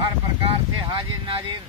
हर प्रकार से हाजिर नाजिर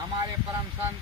हमारे परम संत,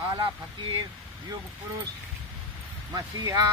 आला फकीर, युग पुरुष, मसीहा,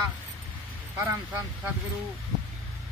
परम संत सदगुरु,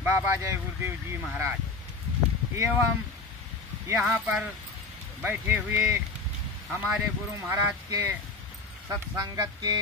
बाबा जय गुरुदेव जी महाराज। एवं यहाँ पर बैठे हुए हमारे गुरु महाराज के सत्संगत के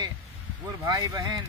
गुरु भाई बहन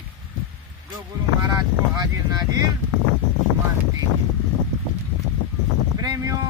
जो गुरु महाराज को हाजिर नाजिर मानते हैं। प्रेमियों,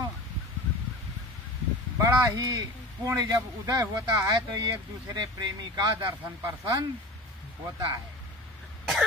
बड़ा ही पूर्ण जब उदय होता है तो एक दूसरे प्रेमी का दर्शन परसन होता है।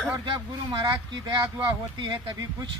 और जब गुरु महाराज की दया दुआ होती है तभी कुछ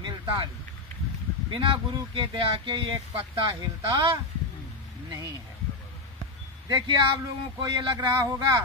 मिलता भी बिना गुरु के दया के एक पत्ता हिलता नहीं है। देखिए आप लोगों को ये लग रहा होगा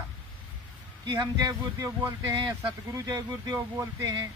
कि हम जय गुरुदेव बोलते हैं, सतगुरु जय गुरुदेव बोलते हैं।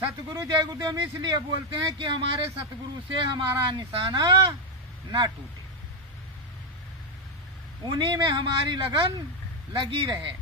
सतगुरु जय गुरुदेव हम इसलिए बोलते हैं कि हमारे सतगुरु से हमारा निशाना ना टूटे। उन्हीं में हमारी लगन लगी रहे।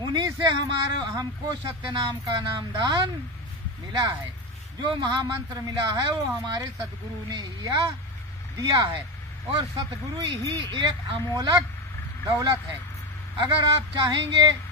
उन्हीं से हमारे, हमको सत्य नाम का नाम दान मिला है। जो महामंत्र मिला है, वो हमारे सतगुरु ने ही दिया है। और सतगुरु ही एक अमोलक दौलत है। अगर आप चाहेंगे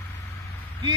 कि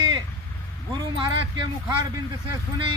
गुरु महाराज के मुखार बिंद से सुने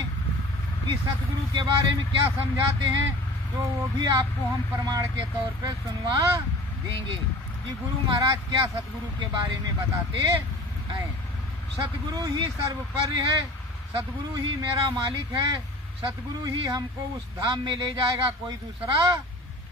कि सतगुरु के बारे में क्या समझाते हैं तो वो भी आपको हम प्रमाण के तौर पर सुनवा देंगे कि गुरु महाराज क्या सतगुरु के बारे में बताते हैं। सतगुरु ही सर्वपर्य है सतगुरु ही मेरा मालिक है सतगुरु ही हमको उस धाम में ले जाएगा, कोई दूसरा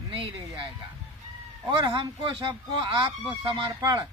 नहीं ले जाएगा। और हमको सबको आत्मसमर्पण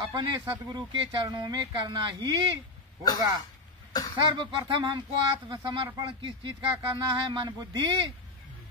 अपने सतगुरु के चरणों में करना ही होगा। सर्वप्रथम हमको आत्मसमर्पण किस चीज़ का करना है? मन, बुद्धि,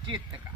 चित्त का।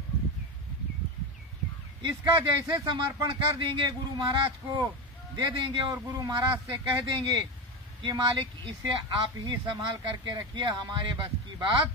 इसका जैसे समर्पण कर देंगे गुरु महाराज को, दे देंगे और गुरु महाराज से कह देंगे कि मालिक, इसे आप ही संभाल करके रखिए, हमारे बस की बात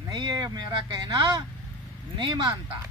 नहीं है, मेरा कहना नहीं मानता।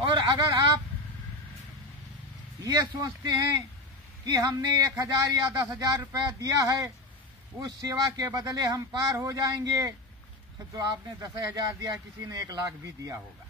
और अगर आप ये सोचते हैं कि हमने एक हज़ार या दस हज़ार रुपया दिया है, उस सेवा के बदले हम पार हो जाएँगे तो आपने दस हज़ार दिया, किसी ने एक लाख भी दिया होगा।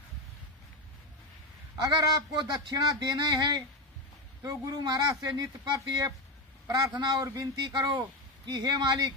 अगर आपको दक्षिणा देने हैं तो गुरु महाराज से नित्य प्रति ये प्रार्थना और विनती करो कि हे मालिक,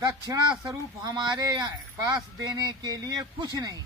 दक्षिणा स्वरूप हमारे पास देने के लिए कुछ नहीं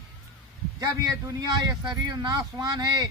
जब ये दुनिया, ये शरीर नाशवान है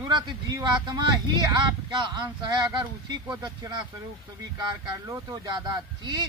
सूरत जीवात्मा ही आपका अंश है। अगर उसी को दक्षिणा स्वरूप स्वीकार कर लो तो ज़्यादा अच्छी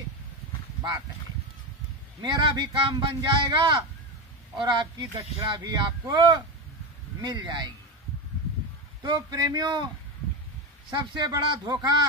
बात है। मेरा भी काम बन जाएगा और आपकी दक्षिणा भी आपको मिल जाएगी। तो प्रेमियों, सबसे बड़ा धोखा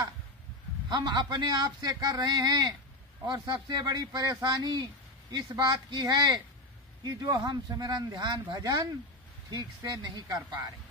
हम अपने आप से कर रहे हैं और सबसे बड़ी परेशानी इस बात की है कि जो हम सुमिरन ध्यान भजन ठीक से नहीं कर पा रहे।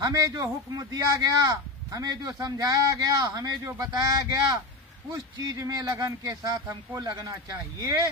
हमें जो हुक्म दिया गया, हमें जो समझाया गया, हमें जो बताया गया, उस चीज़ में लगन के साथ हमको लगना चाहिए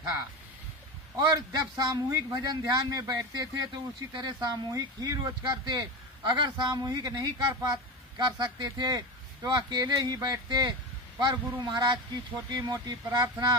था। और जब सामूहिक भजन ध्यान में बैठते थे तो उसी तरह सामूहिक ही रोज करते। अगर सामूहिक नहीं कर पा कर सकते थे तो अकेले ही बैठते। पर गुरु महाराज की छोटी मोटी प्रार्थना,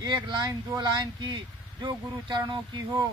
एक लाइन, दो लाइन की, जो गुरु चरणों की हो,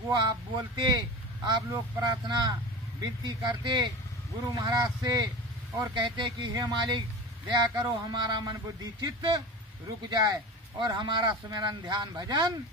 वो आप बोलते। आप लोग प्रार्थना विनती करते गुरु महाराज से और कहते कि, हे मालिक, दया करो, हमारा मन बुद्धि चित्त रुक जाए और हमारा सुमेरन ध्यान भजन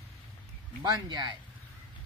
बन जाए।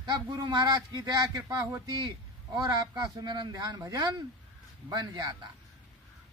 तब गुरु महाराज की दया कृपा होती और आपका सुमेरन ध्यान भजन बन जाता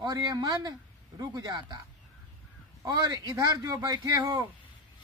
और ये मन रुक जाता। और इधर जो बैठे हो,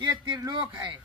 ये त्रिलोक है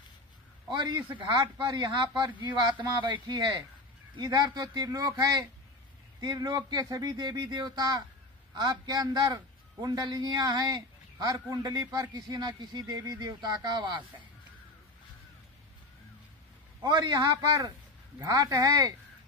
और इस घाट पर यहाँ पर जीवात्मा बैठी है। इधर तो त्रिलोक है त्रिलोक के सभी देवी देवता आपके अंदर कुंडलियाँ हैं। हर कुंडली पर किसी न किसी देवी देवता का वास है। और यहाँ पर घाट है।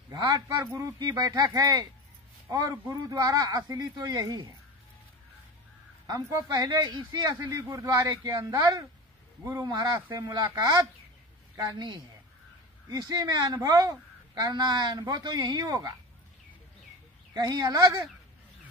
घाट पर गुरु की बैठक है और गुरु द्वारा असली तो यही है। हमको पहले इसी असली गुरुद्वारे के अंदर गुरु महाराज से मुलाकात करनी है। इसी में अनुभव करना है। अनुभव तो यही होगा। कहीं अलग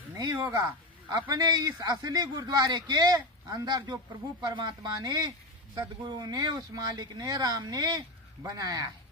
नहीं होगा। अपने इस असली गुरुद्वारे के अंदर जो प्रभु परमात्मा ने, सदगुरु ने, उस मालिक ने, राम ने बनाया है।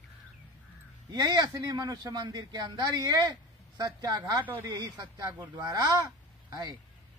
यही असली मनुष्य मंदिर के अंदर ये सच्चा घाट और यही सच्चा गुरुद्वारा है।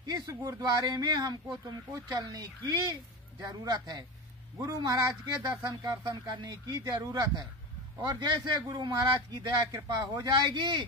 इस गुरुद्वारे में हमको, तुमको चलने की ज़रूरत है। गुरु महाराज के दर्शन कर्शन करने की ज़रूरत है। और जैसे गुरु महाराज की दया, कृपा हो जाएगी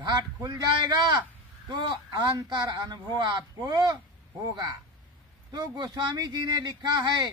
घाट खुल जाएगा तो अंतर अनुभव आपको होगा। तो गोस्वामी जी ने लिखा है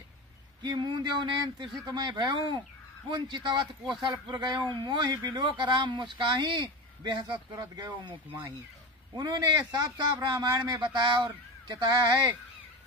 कि मुंदेव नयन त्रिषित में भयू, पुंचितवत कौशलपुर गयो, मोहि बिलोक राम मुस्काही, बेहसत तुरत गयो मुख माही। उन्होंने ये साफ़ साफ़ रामायण में बताया और चताया है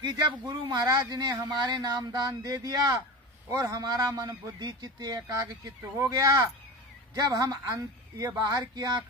कि जब गुरु महाराज ने हमारे नामदान दे दिया और हमारा मन बुद्धि चित्त एकाग्र चित्त हो गया, जब हम ये बाहर की आँख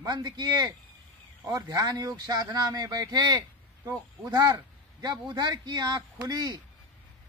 बंद किए और ध्यान योग साधना में बैठे तो उधर, जब उधर की आँख खुली,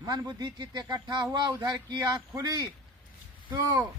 मन बुद्धि चित्त इकट्ठा हुआ, उधर की आँख खुली तो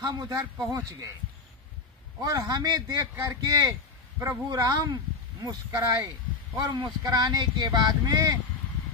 हम उधर पहुँच गए। और हमें देख करके प्रभु राम मुस्कराए और मुस्कराने के बाद में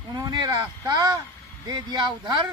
उन्होंने रास्ता दे दिया उधर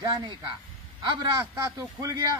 जाने का। अब रास्ता तो खुल गया।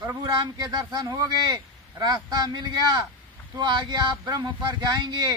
प्रभु राम के दर्शन हो गए। रास्ता मिल गया तो आगे आप ब्रह्म पर जाएँगे।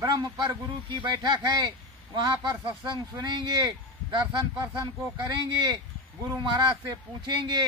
ब्रह्म पर गुरु की बैठक है, वहाँ पर सत्संग सुनेंगे, दर्शन पर्सन को करेंगे, गुरु महाराज से पूछेंगे,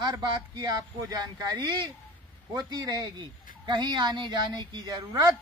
हर बात की आपको जानकारी होती रहेगी। कहीं आने जाने की ज़रूरत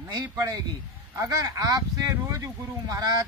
नहीं पड़ेगी। अगर आपसे रोज गुरु महाराज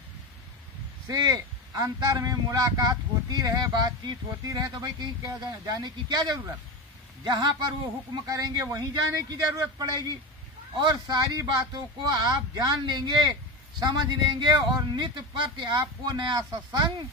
से अंतर में मुलाकात होती रहे, बातचीत होती रहे तो भाई कहीं जाने की क्या ज़रूरत? जहाँ पर वो हुक्म करेंगे, वहीं जाने की ज़रूरत पड़ेगी। और सारी बातों को आप जान लेंगे, समझ लेंगे और नित्य प्रति आपको नया सत्संग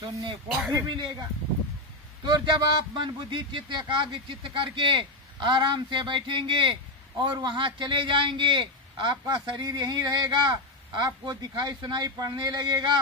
सुनने को भी मिलेगा। तो जब आप मन बुद्धि चित्त एकाग्र चित्त करके आराम से बैठेंगे और वहाँ चले जाएँगे, आपका शरीर यहीं रहेगा, आपको दिखाई सुनाई पड़ने लगेगा,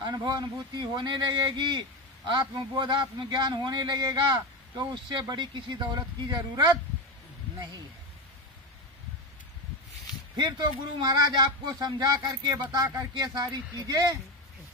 अनुभव अनुभूति होने लगेगी, आत्मबोध आत्मज्ञान होने लगेगा तो उससे बड़ी किसी दौलत की ज़रूरत नहीं है। फिर तो गुरु महाराज आपको समझा करके, बता करके सारी चीज़ें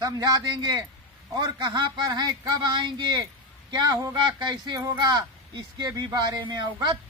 समझा देंगे। और कहाँ पर हैं, कब आएँगे, क्या होगा, कैसे होगा, इसके भी बारे में अवगत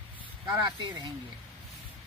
कराते रहेंगे।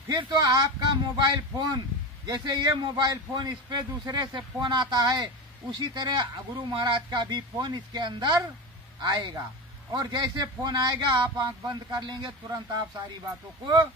फिर तो आपका मोबाइल फ़ोन, जैसे ये मोबाइल फ़ोन इस पे दूसरे से फ़ोन आता है, उसी तरह गुरु महाराज का भी फ़ोन इसके अंदर आएगा। और जैसे फ़ोन आएगा, आप आँख बंद कर लेंगे, तुरंत आप सारी बातों को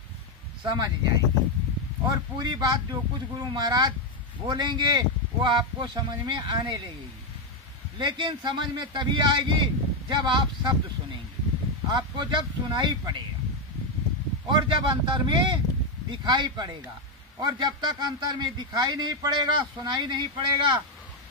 समझ जाएँगे। और पूरी बात जो कुछ गुरु महाराज बोलेंगे, वो आपको समझ में आने लगेगी। लेकिन समझ में तभी आएगी जब आप शब्द सुनेंगे। आपको जब सुनाई पड़ेगा और जब अंतर में दिखाई पड़ेगा। और जब तक अंतर में दिखाई नहीं पड़ेगा, सुनाई नहीं पड़ेगा,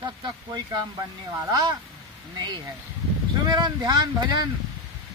तब तक कोई काम बनने वाला नहीं है। सुमिरन ध्यान भजन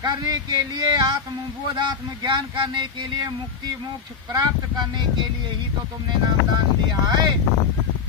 करने के लिए आत्मबोध आत्म ज्ञान करने के लिए, मुक्ति मोक्ष प्राप्त करने के लिए ही तो तुमने नामदान दिया है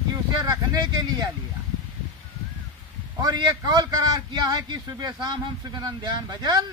कि उसे रखने के लिए लिया। और ये कौल करार किया है कि सुबह शाम हम सुमिरन ध्यान भजन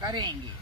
करेंगे।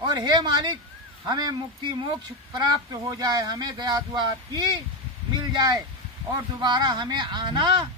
और हे मालिक, हमें मुक्ति मोक्ष प्राप्त हो जाए, हमें दया दुआ आपकी मिल जाए और दोबारा हमें आना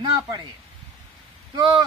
ना पड़े। तो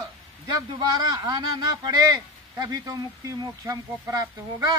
जब दोबारा आना ना पड़े, तभी तो मुक्ति मोक्ष हमको प्राप्त होगा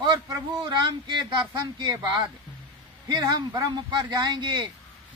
और प्रभु राम के दर्शन के बाद फिर हम ब्रह्म पर जाएँगे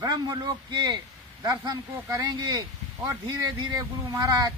ब्रह्म लोक के दर्शन को करेंगे और धीरे धीरे गुरु महाराज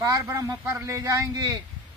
पार ब्रह्म पर ले जाएँगे,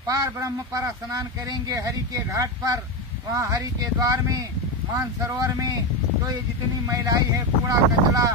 पार ब्रह्म पर स्नान करेंगे हरि के घाट पर, वहाँ हरि के द्वार में मान सरोवर में तो ये जितनी महिलाई है कूड़ा कचरा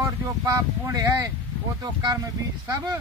और जो पाप पुण्य है, वो तो कर्म बीज सब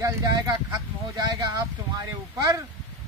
जल जाएगा, खत्म हो जाएगा। अब तुम्हारे ऊपर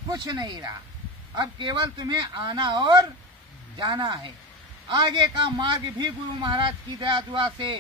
कुछ नहीं रहा। अब केवल तुम्हें आना और जाना है। आगे का मार्ग भी गुरु महाराज की दया दुआ से,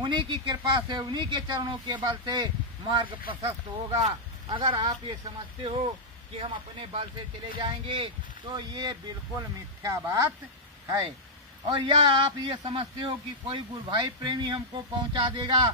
उन्हीं की कृपा से, उन्हीं के चरणों के बल से मार्ग प्रशस्त होगा। अगर आप ये समझते हो कि हम अपने बल से चले जाएँगे तो ये बिल्कुल मिथ्या बात है। और या आप ये समझते हो कि कोई गुरु भाई प्रेमी हमको पहुँचा देगा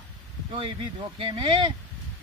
तो ये भी धोखे में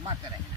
मत रहना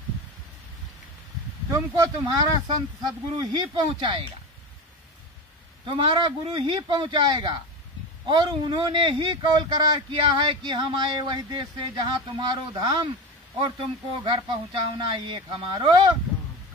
तुमको तुम्हारा संत सदगुरु ही पहुंचाएगा। तुम्हारा गुरु ही पहुंचाएगा। और उन्होंने ही कौल करार किया है कि हम आए वही देश से जहाँ तुम्हारो धाम और तुमको घर पहुँचाना ये हमारो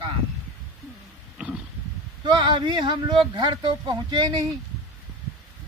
काम। तो अभी हम लोग घर तो पहुँचे नहीं।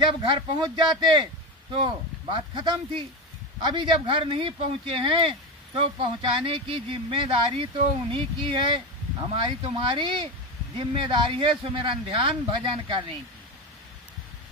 जब घर पहुँच जाते तो बात खत्म थी। अभी जब घर नहीं पहुँचे हैं तो पहुँचाने की ज़िम्मेदारी तो उन्हीं की है। हमारी तुम्हारी ज़िम्मेदारी है सुमेरन ध्यान भजन करने की।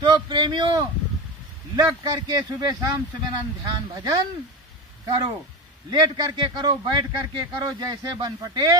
तो प्रेमियों, लग करके सुबह शाम सुमेरन ध्यान भजन करो। लेट करके करो, बैठ करके करो, जैसे बन पटे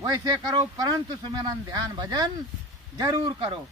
वैसे करो, परंतु सुमेरन ध्यान भजन ज़रूर करो।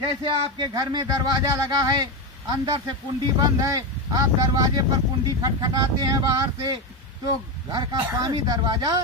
जैसे आपके घर में दरवाज़ा लगा है, अंदर से कुंडी बंद है, आप दरवाजे पर कुंडी खटखटाते हैं बाहर से तो घर का स्वामी दरवाज़ा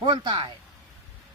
खोलता है।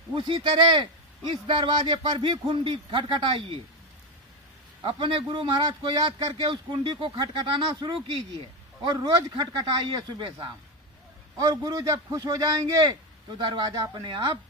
उसी तरह इस दरवाजे पर भी कुंडी खटखटाइए। अपने गुरु महाराज को याद करके उस कुंडी को खटखटाना शुरू कीजिए और रोज खटखटाइए सुबह शाम। और गुरु जब खुश हो जाएँगे तो दरवाज़ा अपने आप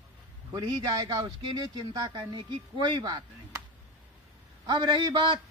खुल ही जाएगा। उसके लिए चिंता करने की कोई बात नहीं। अब रही बात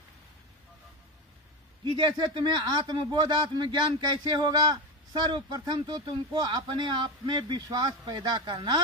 कि जैसे तुम्हें आत्मबोध, आत्मज्ञान कैसे होगा, सर्वप्रथम तो तुमको अपने आप में विश्वास पैदा करना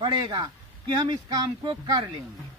पड़ेगा कि हम इस काम को कर लेंगे।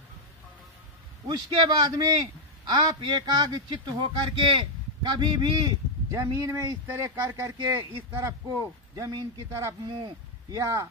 उसके बाद में आप एकाग्र चित्त होकर के कभी भी ज़मीन में इस तरह कर करके इस तरफ़ को, ज़मीन की तरफ़ मुँह या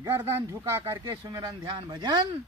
गर्दन झुका करके सुमिरन ध्यान भजन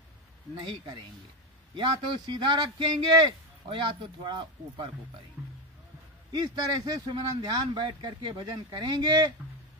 नहीं करेंगे। या तो सीधा रखेंगे और या तो थोड़ा ऊपर को करेंगे। इस तरह से सुमिरन ध्यान बैठ करके भजन करेंगे,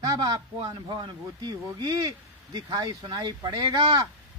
तब आपको अनुभव अनुभूति होगी। दिखाई सुनाई पड़ेगा।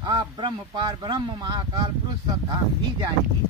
आप ब्रह्म पार ब्रह्म महाकाल पुरुष सद्धाम ही जाएँगे।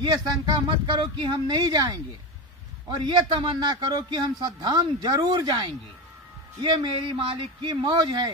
ये शंका मत करो कि हम नहीं जाएँगे। और ये तमन्ना करो कि हम सद्धाम ज़रूर जाएँगे। ये मेरी मालिक की मौज है।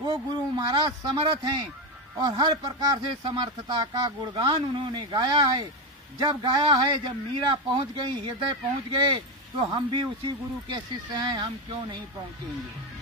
वो गुरु महाराज समर्थ हैं और हर प्रकार से समर्थता का गुणगान उन्होंने गाया है। जब गाया है, जब मीरा पहुँच गई, हृदय पहुँच गए तो हम भी उसी गुरु के शिष्य हैं। हम क्यों नहीं पहुँचेंगे?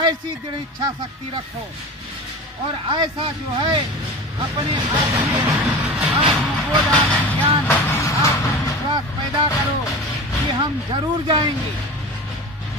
ऐसी दृढ़ इच्छा शक्ति रखो। और ऐसा जो है, अपने आप में ज्ञान, आत्मविश्वास पैदा करो कि हम ज़रूर जाएँगे।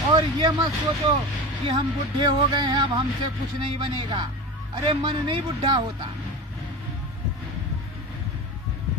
और ये मत सोचो कि हम बुढ़े हो गए हैं, अब हमसे कुछ नहीं बनेगा। अरे, मन नहीं बुढ़ा होता।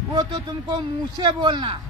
वो तो तुमको मुँह से बोलना।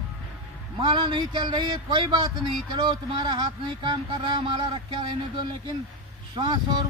माला नहीं चल रही है, कोई बात नहीं। चलो, तुम्हारा हाथ नहीं काम कर रहा, माला रखा रहने दो, लेकिन श्वास और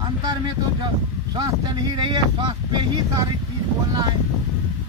अंतर में तो श्वास चल ही रही है, श्वास पे ही सारी चीज़ बोलना है।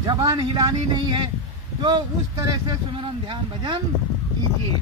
जबान हिलानी नहीं है तो उस तरह से सुमिरन ध्यान भजन कीजिए।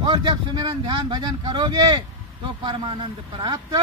और जब सुमिरन ध्यान भजन करोगे तो परमानंद प्राप्त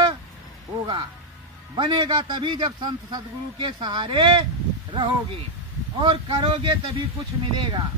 होगा। बनेगा तभी जब संत सदगुरु के सहारे रहोगे, और करोगे तभी कुछ मिलेगा।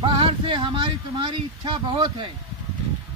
बाहर से हमारी तुम्हारी इच्छा बहुत है।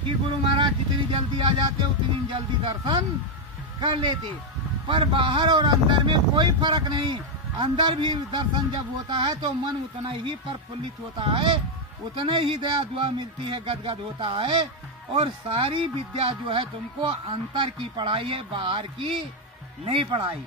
कि गुरु महाराज जितनी जल्दी आ जाते, उतनी जल्दी दर्शन कर लेते। पर बाहर और अंदर में कोई फ़र्क नहीं। अंदर भी दर्शन जब होता है तो मन उतना ही प्रफुल्लित होता है। उतने ही दया दुआ मिलती है, गदगद होता है। और सारी विद्या जो है, तुमको अंतर की पढ़ाई है, बाहर की नहीं पढ़ाई।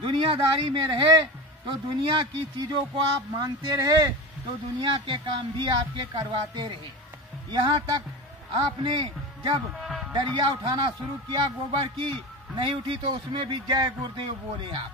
दुनियादारी में रहे तो दुनिया की चीज़ों को आप मांगते रहे तो दुनिया के काम भी आपके करवाते रहे। यहाँ तक आपने जब दरिया उठाना शुरू किया, गोबर की नहीं उठी तो उसमें भी जय गुरुदेव बोले आप।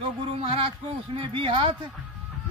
तो गुरु महाराज को उसमें भी हाथ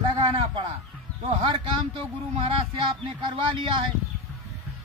लगाना पड़ा। तो हर काम तो गुरु महाराज से आपने करवा लिया है।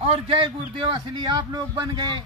और जय गुरुदेव, असली आप लोग बन गए।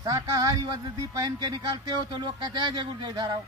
शाकाहारी वर्दी पहन के निकलते हो तो लोग कहते हैं, जय गुरुदेव धराओ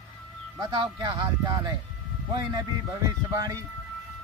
बताओ क्या हाल चाल है? कोई नबी भविष्यवाणी।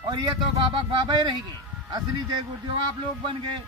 और ये तो बाबा बाबा ही रहेंगे असली जय गुरुदेव आप लोग बन गए।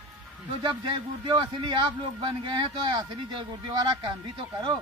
तो जब जय गुरुदेव असली आप लोग बन गए हैं तो असली जय गुरुदेव वाला काम भी तो करो।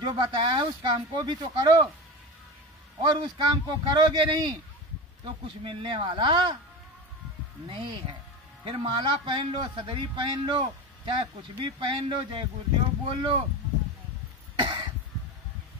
जो बताया है उस काम को भी तो करो। और उस काम को करोगे नहीं तो कुछ मिलने वाला नहीं है। फिर माला पहन लो, सदरी पहन लो, चाहे कुछ भी पहन लो, जय गुरुदेव बोल लो।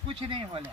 कुछ नहीं बोले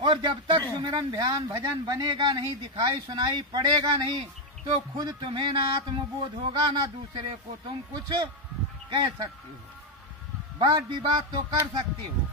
और जब तक सुमिरन ध्यान भजन बनेगा नहीं, दिखाई सुनाई पड़ेगा नहीं तो खुद तुम्हें ना आत्मबोध होगा, ना दूसरे को तुम कुछ कह सकते हो। बात विवाद तो कर सकते हो,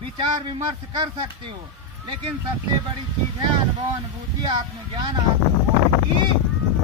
विचार विमर्श कर सकते हो, लेकिन सबसे बड़ी चीज़ है अनुभव अनुभूति आत्मज्ञान, आत्मबोध की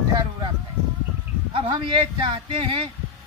ज़रूरत है। अब हम ये चाहते हैं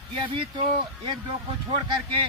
कि अभी तो एक दो को छोड़ करके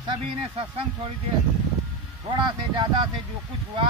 सभी ने सत्संग थोड़ी देर, थोड़ा से ज़्यादा से जो कुछ हुआ,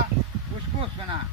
उसको सुना।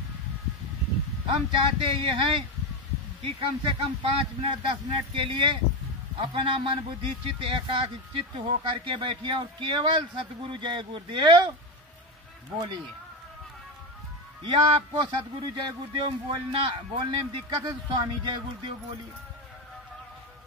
हम चाहते ये हैं कि कम से कम पाँच मिनट, दस मिनट के लिए अपना मन, बुद्धि, चित्त, एकाग्र, चित्त हो करके बैठिए और केवल सतगुरु जय गुरुदेव बोलिए। या आपको सतगुरु जय गुरुदेव बोलना, बोलने में दिक्कत है तो स्वामी जय गुरुदेव बोलिए।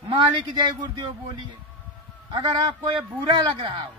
मालिक जय गुरुदेव बोलिए। अगर आपको ये बुरा लग रहा हो,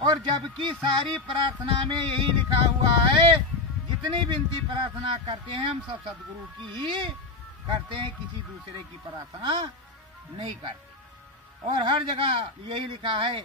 और जबकि सारी प्रार्थना में यही लिखा हुआ है, जितनी विनती प्रार्थना करते हैं हम सब सदगुरु की ही करते हैं, किसी दूसरे की प्रार्थना नहीं करते। और हर जगह यही लिखा है,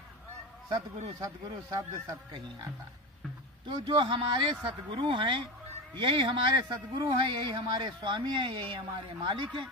सतगुरु सतगुरु शब्द सब कहीं आता है। तो जो हमारे सतगुरु हैं, यही हमारे सतगुरु हैं, यही हमारे स्वामी हैं, यही हमारे मालिक हैं।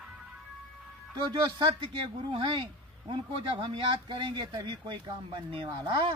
तो जो सत्य के गुरु हैं, उनको जब हम याद करेंगे, तभी कोई काम बनने वाला है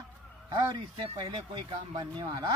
और इससे पहले कोई काम बनने वाला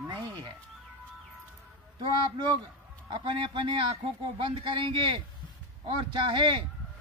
नहीं है। तो आप लोग अपने अपने आँखों को बंद करेंगे। और चाहे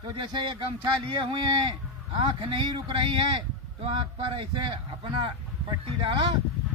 तो जैसे ये गमछा लिए हुए हैं, आँख नहीं रुक रही है तो आँख पर ऐसे अपना पट्टी डाला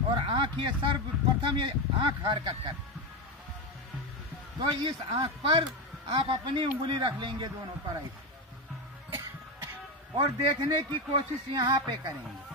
और आँख ये सर्वप्रथम ये आँख हरकत कर। तो इस आँख पर आप अपनी उंगली रख लेंगे दोनों पर ऐसे और देखने की कोशिश यहाँ पे करेंगे।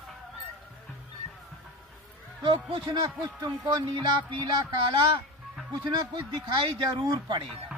तो कुछ ना कुछ तुमको नीला, पीला, काला कुछ ना कुछ दिखाई ज़रूर पड़ेगा।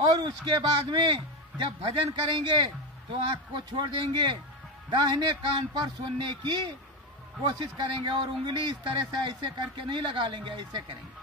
और उसके बाद में जब भजन करेंगे तो आँख को छोड़ देंगे, दाहिने कान पर सुनने की कोशिश करेंगे और उंगली इस तरह से ऐसे करके नहीं लगा लेंगे, ऐसे करेंगे।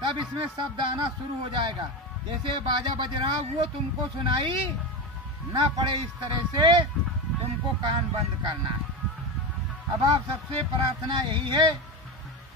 तब इसमें शब्द आना शुरू हो जाएगा। जैसे बाजा बज रहा, वो तुमको सुनाई ना पड़े इस तरह से तुमको कान बंद करना। है अब आप सबसे प्रार्थना यही है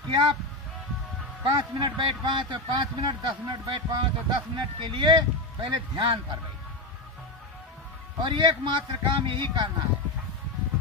कि आप पाँच मिनट बैठ पाए तो पाँच मिनट, दस मिनट बैठ पाए तो दस मिनट के लिए पहले ध्यान पर बैठ और एकमात्र काम यही करना है।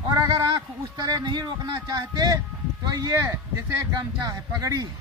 और अगर आँख उस तरह नहीं रोकना चाहते तो ये जैसे गमछा है, पगड़ी है।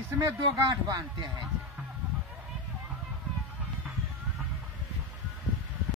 इसमें दो गांठ बांधते हैं।